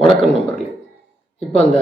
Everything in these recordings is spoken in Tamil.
வணக்கம் நண்பர்களே. இப்போ அந்த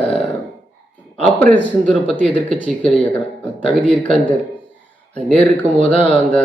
ஆப்ரேஷன் சிந்தூரை பற்றி எதிர்க்கட்சி கேள்வி கேட்குறேன் அது தகுதி இருக்கான்னு தெரியும் அது நேர் இருக்கும்போது தான் அந்த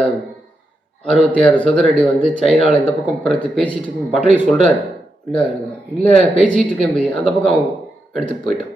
அறுபத்தி ஆறு சதுர அடி வந்து சைனாவில் இந்த பக்கம் பறத்து பேசிகிட்டு இருக்கும். பட்டேல் சொல்கிறாரு இல்லை இல்லை பேசிகிட்டு இருக்கேன் பே- அந்த பக்கம் அவன் எடுத்துகிட்டு போயிட்டான்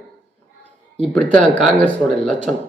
இப்படித்தான் காங்கிரஸோட லட்சணம்.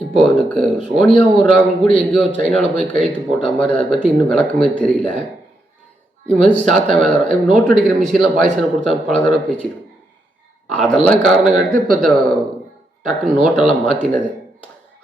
இப்போது எனக்கு சோனியாவும் ராகுல் கூட எங்கேயோ சைனாவில் போய் கையெழுத்து போட்ட மாதிரி அதை பற்றி இன்னும் விளக்கமே தெரியல. இவன் வந்து சாத்தா வேதம் நோட் அடிக்கிற மிஷின்லாம் பாய்சனை கொடுத்தா பல தடவை பேச்சிடும் அதெல்லாம் காரணம் காட்டி இப்போ இந்த டக்குன்னு நோட்டெல்லாம் மாற்றினது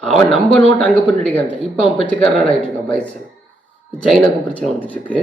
அவன் நம்ம நோட்டு அங்கே போய் நடிக்கான் இப்போ அவன் பிச்சைக்காரன் ஆகிட்டு இருக்கான் பாய்சன் சைனாக்கும் பிரச்சனை வந்துட்டுருக்கு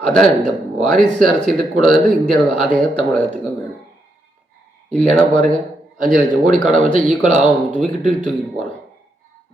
அதான் இந்த வாரிசு அரசியல் இருக்கக்கூடாதுன்னு இந்தியாவில் அதே தமிழகத்துக்கும் வேணும். இல்லைன்னா பாருங்கள் அஞ்சு லட்சம் கோடி கடன் வச்சா ஈக்குவலாக அவன் தூக்கிட்டு தூக்கிட்டு போகிறான்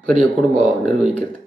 பெரிய குடும்பம் நிர்வகிக்கிறது.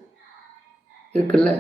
இருக்குல்ல?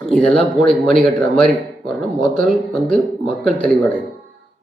இதெல்லாம் பூனைக்கு மணி கட்டுற மாதிரி வரணும் முதல் வந்து மக்கள் தெளிவடையணும்.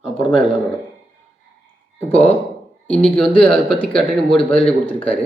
அப்புறம் தான் எல்லாம் நடக்கும். இப்போது இன்றைக்கி வந்து அதை பற்றி கேட்டேன்னு மோடி பதிலடி கொடுத்துருக்காரு.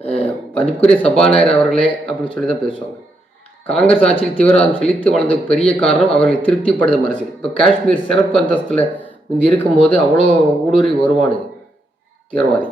அஹ் மதிப்புக்குரிய சபாநாயகர் அவர்களே அப்படின்னு சொல்லி தான் பேசுவாங்க. காங்கிரஸ் ஆட்சியில் தீவிரவாதம் செழித்து வளர்ந்ததுக்கு பெரிய காரணம் அவர்களை திருப்திப்படுத்தும் அரசியல் இப்போ காஷ்மீர் சிறப்பு அந்தஸ்தில் இங்கே இருக்கும்போது அவ்வளோ ஊடுருவி வருவானு தீவிரவாதி.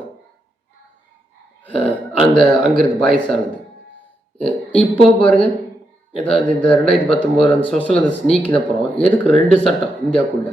அந்த அங்கிருந்து பாகிஸ்தான்லேருந்து இப்போ பாருங்கள் ஏதாவது இந்த ரெண்டாயிரத்தி பத்தொம்போது அந்த ஸ்பெஷல் நீக்கின அப்புறம் எதுக்கு ரெண்டு சட்டம் இந்தியாவுக்குள்ள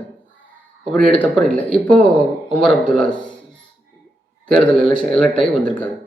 அப்படி எடுத்தப்புறம் இல்லை. இப்போது உமர் அப்துல்லா தேர்தல் எலெக்ஷன் எலெக்ட் ஆகி வந்திருக்காங்க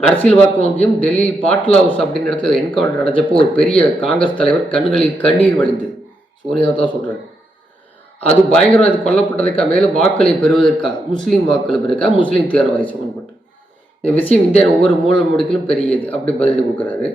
அரசியல் வாக்கு வங்கியும் டெல்லியில் பாட்லா ஹவுஸ் அப்படின்ற இடத்துல என்கவுண்டர் நடந்தப்போ ஒரு பெரிய காங்கிரஸ் தலைவர் கண்களில் கண்ணீர் வழிந்தது. சோனியா தான் சொல்கிறாங்க அது பயங்கரவாதி கொல்லப்பட்டதற்காக மேலும் வாக்களை பெறுவதற்காக முஸ்லீம் வாக்களை பெறுவதற்காக முஸ்லீம் தீவிரவாதி சம்பந்தப்பட்டு இந்த விஷயம் இந்தியா ஒவ்வொரு மூல முடிக்கலும் பெரியது. அப்படி பதிலடி கொடுக்குறாரு.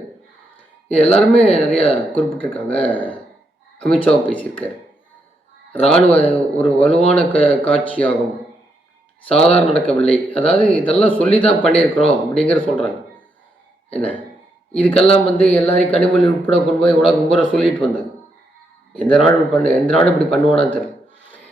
இது எல்லாருமே நிறையா குறிப்பிட்டிருக்காங்க. அமித்ஷாவை பேசியிருக்காரு. இராணுவ ஒரு வலுவான க காட்சியாகும். சாதாரண நடக்கவில்லை. அதாவது இதெல்லாம் சொல்லி தான் பண்ணியிருக்கிறோம் அப்படிங்கிற சொல்கிறாங்க என்ன? இதுக்கெல்லாம் வந்து எல்லாரையும் கனிமொழி உட்பட கொண்டு போய் உலகம் பூரா சொல்லிட்டு வந்தாங்க. எந்த நாடு இப்படி பண்ணு எந்த நாடு இப்படி பண்ணுவானான்னு தெரியல.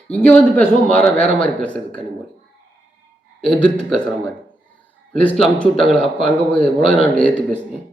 இங்கே வந்து பேசுவோம் மாற வேற மாதிரி பேசுறது கனிமொழி. எதிர்த்து பேசுகிற மாதிரி. லிஸ்ட்டில் அமுச்சு விட்டாங்களா அப்போ அங்கே போய் உலக நாட்டில் ஏற்று பேசுனேன்.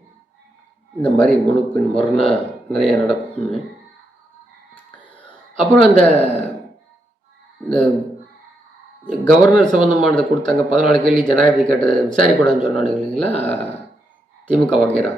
இந்த மாதிரி முனுப்பின் முரணா நிறைய நடக்கும்னு. அப்புறம் அந்த இந்த கவர்னர் சம்மந்தமானதை கொடுத்தாங்க. பதினாலு கேள்வி ஜனாதிபதி கேட்டதை விசாரிக்கூடாதுன்னு சொன்னாங்க இல்லைங்களா? திமுக வகைரா.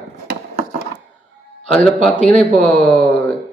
அதில் பார்த்தீங்கன்னா இப்போது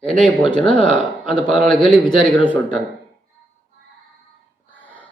என்ன போச்சுன்னா அந்த பதினாலு கேள்வி விசாரிக்கிறோன்னு சொல்லிட்டாங்க.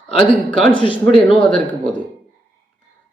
அதுக்கு கான்ஸ்டியூஷன் படி என்னவோ அது இருக்க போகுது.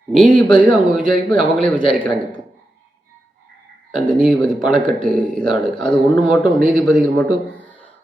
நீதிபதி அவங்க விசாரிக்க அவங்களே விசாரிக்கிறாங்க இப்போ. அந்த நீதிபதி பணக்கட்டு இதானு அது ஒன்று மட்டும் நீதிபதிகள் மட்டும்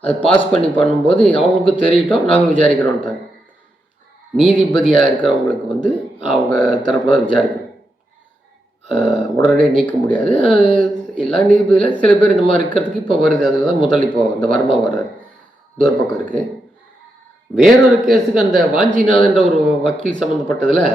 அது பாஸ் பண்ணி பண்ணும்போது அவங்களுக்கு தெரியட்டும் நாங்கள் விசாரிக்கிறோன்ட்டாங்க நீதிபதியாக இருக்கிறவங்களுக்கு வந்து அவங்க தரப்பில் தான் விசாரிக்கணும். ஆஹ் உடனே நீக்க முடியாது. எல்லா நீதிபதியில் சில பேர் இந்த மாதிரி இருக்கிறதுக்கு இப்போ வருது. அதில் தான் முதல் இப்போ இந்த வர்மா வர்றார். இது ஒரு பக்கம் இருக்குது வேறொரு கேஸுக்கு அந்த வாஞ்சிநாதன்ற ஒரு வக்கீல் சம்மந்தப்பட்டதில்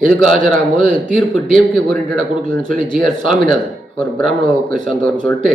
எதுக்கு ஆஜராகும் போது தீர்ப்பு டிஎம்கே ஓரியன்டாக கொடுக்கலன்னு சொல்லி ஜிஆர் சுவாமிநாதன் அவர் பிராமண வகுப்பை சார்ந்தவர்னு சொல்லிட்டு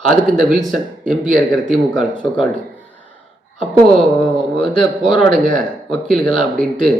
அதுக்கு இந்த வில்சன் எம்பியாக இருக்கிற திமுக சோகால்டு அப்போது வந்து போராடுங்க வக்கீல்கள்லாம் அப்படின்ட்டு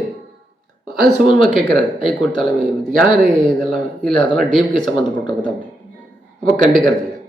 அது சம்மந்தமாக கேட்குறாரு ஹைகோர்ட் தலைமை யார் இதெல்லாம்? இல்லை அதெல்லாம் டிஎம்கே சம்மந்தப்பட்டவங்க தான் அப்படி. அப்போ கண்டுக்கிறது இல்லை.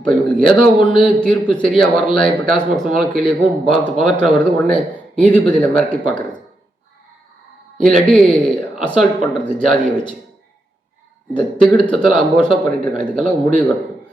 அப்போ இவங்களுக்கு ஏதோ ஒன்று தீர்ப்பு சரியாக வரல இப்போ டாஸ்மாக் சம்பளம் கேள்விக்கும் பார்த்து பதற்றம் வருது உடனே நீதிபதியில் மிரட்டி பார்க்குறது. இல்லாட்டி அசால்ட் பண்ணுறது ஜாதியை வச்சு. இந்த திகிடுத்தத்தில் ஐம்பது வருஷம் பண்ணிட்டு இருக்காங்க. இதுக்கெல்லாம் முடிவு கட்டணும்.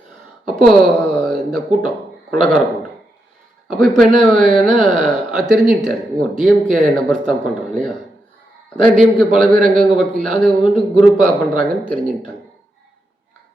அப்போது இந்த கூட்டம் கொள்ளக்கார கூட்டம். அப்போ இப்போ என்னன்னா அது தெரிஞ்சுக்கிட்டாரு. ஓ டிஎம்கே நம்பர்ஸ் தான் பண்ணுறாங்க இல்லையா? அதான் டிஎம்கே பல பேர் அங்கங்கே வக்கீல். அது வந்து குரூப்பாக பண்ணுறாங்கன்னு தெரிஞ்சுக்கிட்டாங்க.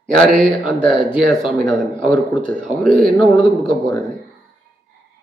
யார்? அந்த ஜிஆர் சுவாமிநாதன் அவர் கொடுத்தது. அவர் என்ன உள்ளது கொடுக்க போகிறாரு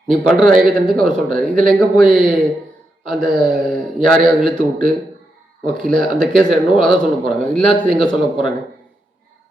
நீ பண்ணுற ஏகத்தனத்துக்கு அவர் சொல்கிறார் இதில் எங்கே போய் அந்த யாரையோ இழுத்து விட்டு வக்கீல அந்த கேஸ் என்னவோ அதான் சொல்ல போகிறாங்க இல்லாதது எங்கே சொல்ல போகிறாங்க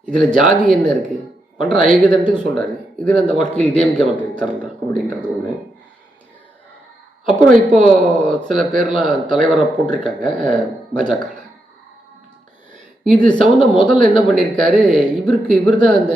இதில் ஜாதி என்ன இருக்குது பண்ணுற ஐகதனத்துக்கு சொல்கிறாரு இதில் அந்த வக்கீல் டிஎம்கே வக்கீல் தரலாம் அப்படின்றது ஒன்று அப்புறம் இப்போது சில பேர்லாம் தலைவராக போட்டிருக்காங்க பாஜகவில் இது சவுந்த முதல்ல என்ன பண்ணியிருக்காரு இவருக்கு இவர் தான் அந்த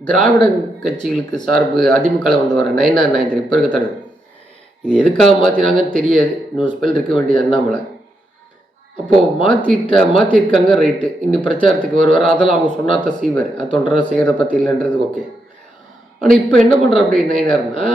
திராவிட கட்சிகளுக்கு சார்பு அதிமுகவில் வந்தவர் நயனா நாயந்தர் இப்போ இருக்க தலைவர். இது எதுக்காக மாற்றினாங்கன்னு தெரியாது. இன்னொரு ஸ்பெல் இருக்க வேண்டியது அண்ணாமலை. அப்போது மாற்றிட்ட மாற்றிருக்காங்க ரைட்டு இன்னும் பிரச்சாரத்துக்கு வருவார். அதெல்லாம் அவங்க சொன்னாத்த செய்வார். அது தொண்டராக செய்கிறத பற்றி இல்லைன்றது ஓகே ஆனால் இப்போ என்ன பண்ணுற அப்படி நயினார்னா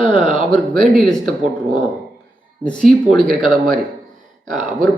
அவருக்கு வேண்டிய லிஸ்ட்டை போட்டுருவோம். இந்த சீ போலிக்கிற கதை மாதிரி. அவர்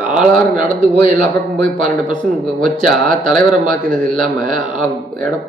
காலாறு நடந்து போய் எல்லா பக்கம் போய் பன்னெண்டு பர்சன்ட் வச்சா தலைவரை மாற்றினது இல்லாமல் இடம்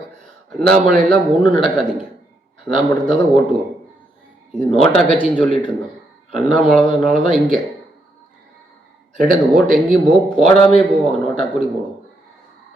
அண்ணாமலை எல்லாம் ஒன்றும் நடக்காதீங்க. அண்ணாமலை இருந்தால் தான் ஓட்டுவோம். இது நோட்டா கட்சின்னு சொல்லிட்டு இருந்தோம். அண்ணாமலைனால தான் இங்கே. ரெண்டு அந்த ஓட்டு எங்கேயும் போகும் போடாமே போவாங்க. நோட்டா கூடி போடுவோம்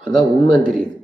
அதுதான் உண்மைன்னு தெரியுது.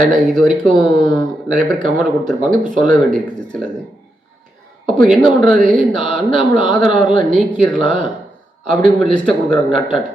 ஏன்னா இது வரைக்கும் நிறைய பேர் கமெண்ட் கொடுத்துருப்பாங்க. இப்போ சொல்ல வேண்டியிருக்குது சிலது. அப்போ என்ன பண்ணுறாரு இந்த அண்ணாமலை ஆதரவாளர்லாம் நீக்கிடலாம் அப்படிங்கிற லிஸ்ட்டை கொடுக்குறாங்க நட்டாட்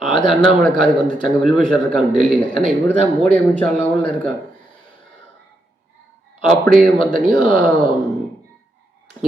அது அண்ணாமலை காதுக்கு வந்துச்சு அங்கே வில்வேஷர் இருக்காங்க டெல்லியில். ஏன்னா இவர் தான் மோடி அமித்ஷா லெவலில் இருக்காங்க. அப்படி வந்தனையும்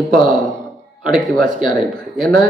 இப்போ அடக்கி வாசிக்க ஆரம்பிப்பார். ஏன்னா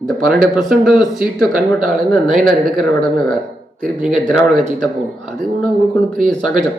இந்த பன்னெண்டு பர்சன்ட் சீட்டும் கன்வெர்ட் ஆகலைன்னா நைனார் எடுக்கிற இடமே வேறு. திருப்பி நீங்கள் திராவிட கட்சிக்கு தான் போகணும். அது ஒன்றும் உங்களுக்கு ஒன்றும் பெரிய சகஜம்.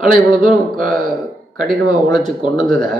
ஆனால் இவ்வளோ தூரம் க கடினமாக உழைச்சி கொண்டு வந்ததை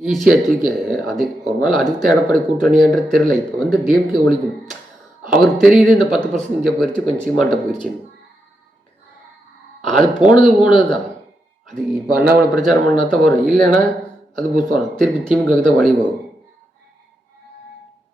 ஈஸியாக தூக்கி அது ஒரு நாள் அதுக்கு தான் எடப்பாடி கூட்டணின்றது தெரில இப்போ வந்து டிஎம்கே ஒழிக்கும். அவருக்கு தெரியுது இந்த பத்து பர்சன்ட் இங்கே போயிடுச்சு கொஞ்சம் சீமாட்ட போயிடுச்சுன்னு அது போனது போனது தான் அது இப்போ அண்ணாமலை பிரச்சாரம் பண்ணால் தான் வரும். இல்லைன்னா அது புஸ்தகம் திருப்பி திமுக தான் வழி போகும்.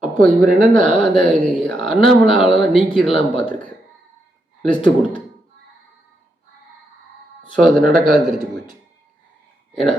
அப்போ இவர் என்னென்னா அந்த அண்ணாமலை ஆளெல்லாம் நீக்கிடலாம் பார்த்துருக்காரு. லிஸ்ட்டு கொடுத்து. ஸோ அது நடக்காது தெரிஞ்சு போச்சு. ஏன்னா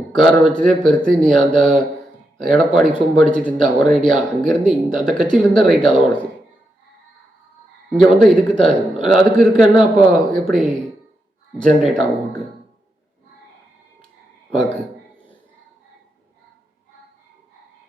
உட்கார வச்சதே பெருத்து நீ அந்த எடப்பாடி சொம்பு அடிச்சுட்டு இருந்தா ஒரேடியா அங்கேருந்து இந்த அந்த கட்சியிலேருந்து ரைட் அதோட சரி. இங்கே வந்து இதுக்கு தான் அதுக்கு இருக்கன்னா அப்போ எப்படி ஜென்ரேட் ஆகும் வாக்கு.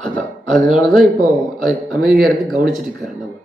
அதான். அதனால தான் இப்போ அது அமைதியாக இருந்து கவனிச்சிட்டு இருக்காரு நம்ம.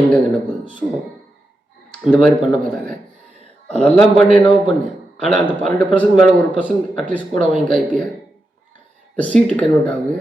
இங்கே என்ன போகுது? ஸோ இந்த மாதிரி பண்ண பார்த்தாங்க. அதெல்லாம் பண்ணி என்னவோ பண்ணு. ஆனால் அந்த பன்னெண்டு பர்சன்ட் மேலே ஒரு பர்சன்ட் அட்லீஸ்ட் கூட வாங்கி காய்ப்பிய இந்த சீட்டு கன்வெர்ட் ஆகுது.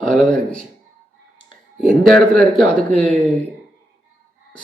அதில் தான் இருந்துச்சு எந்த இடத்துல இருக்கோ அதுக்கு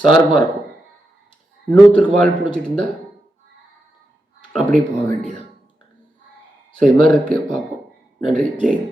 சார்பாக இருக்கும். இன்னொருத்தருக்கு வாழ் பிடிச்சிட்டு இருந்தால் அப்படியே போக வேண்டியதான் ஸோ இது மாதிரி இருக்குது பார்ப்போம். நன்றி. ஜெயின்